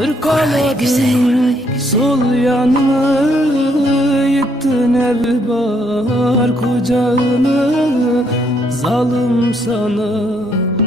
Hırkaladın sol yanını Yıktın ev bar kucağını Zalim sana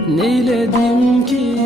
neyledim ki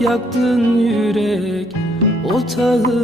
Yaktın yürek otağımı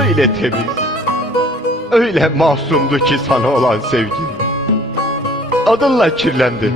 Öyle temiz, öyle masumdu ki sana olan sevgim. Adınla kirlendi,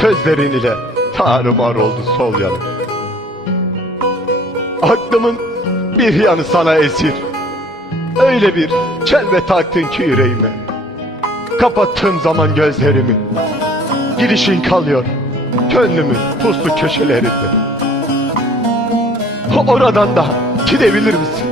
sözlerin ile tarumar oldu sol yanım. Aklımın bir yanı sana esir, öyle bir çelme taktın ki yüreğime. Kapattığım zaman gözlerimi, girişin kalıyor gönlümün puslu köşelerinde. Oradan da gidebilir misin?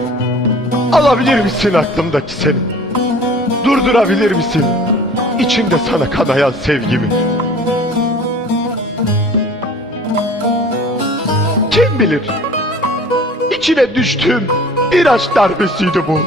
Alabilir misin aklımdaki seni? Durdurabilir misin? İçimde sana kanayan sevgimi. Kim bilir? İçine düştüğüm bir aşk darbesiydi bu.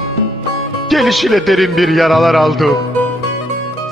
Gelişiyle derin bir yaralar aldım.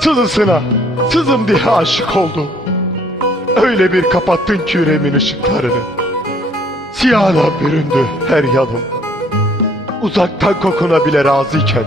Sızısına sızım diye aşık oldum. Öyle bir kapattın ki yüreğimin ışıklarını. Siyahla büründü her yanım. Uzaktan kokuna bile razıyken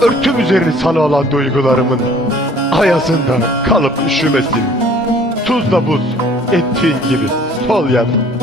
Örtüm üzerini sana olan duygularımın Ayazında kalıp üşümesin Tuzla buz ettiğin gibi sol yanım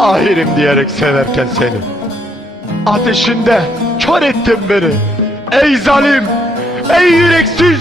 Ahirim diyerek severken seni. Ateşinde kör ettin beni. Ey zalim Ey yüreksiz.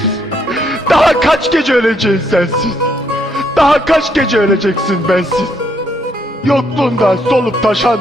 Daha kaç gece öleceksin sensiz? Daha kaç gece öleceksin bensiz? Yokluğunda solup taşan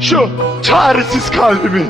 şu çaresiz kalbimi.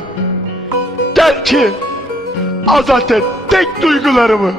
Gel ki azat et tek duygularımı.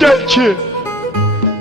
Gel ki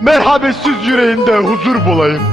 merhametsiz yüreğinde huzur bulayım.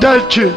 Gel ki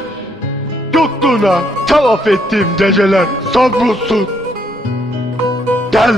yokluğuna tavaf ettiğim geceler. Son bulsun Gel,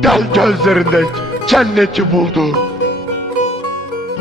gel gözlerinde cenneti buldu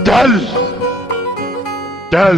Gel, gel